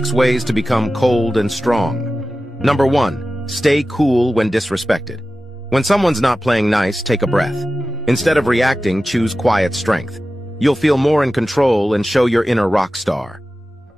Six ways to become cold and strong. Number one, stay cool when disrespected. When someone's not playing nice, take a breath. Instead of reacting, choose quiet strength. You'll feel more in control and show your inner rock star.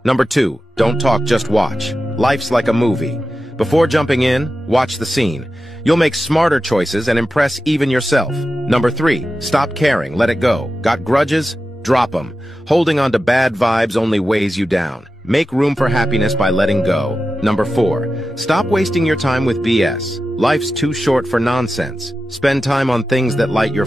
Number two, don't talk, just watch. Life's like a movie. Before jumping in, watch the scene. You'll make smarter choices and impress even yourself. Number three, stop caring, let it go. Got grudges? Drop them. Holding on to bad vibes only weighs you down. Make room for happiness by letting go. Number four, stop wasting your time with BS. Life's too short for nonsense. Spend time on things that light your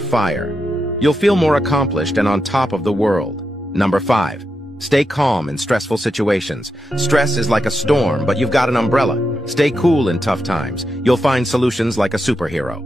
fire. You'll feel more accomplished and on top of the world. Number five, stay calm in stressful situations. Stress is like a storm, but you've got an umbrella. Stay cool in tough times. You'll find solutions like a superhero.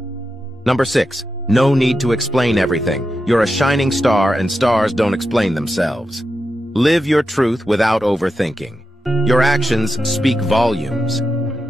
Number six, no need to explain everything. You're a shining star and stars don't explain themselves. Live your truth without overthinking. Your actions speak volumes.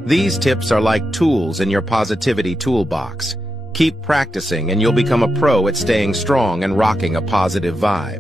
These tips are like tools in your positivity toolbox. Keep practicing and you'll become a pro at staying strong and rocking a positive vibe.